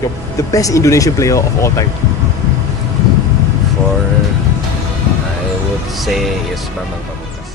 Your, the best Indonesian player of all time? For I would say is Bambang Pamungkas.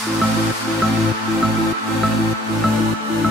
Thank you.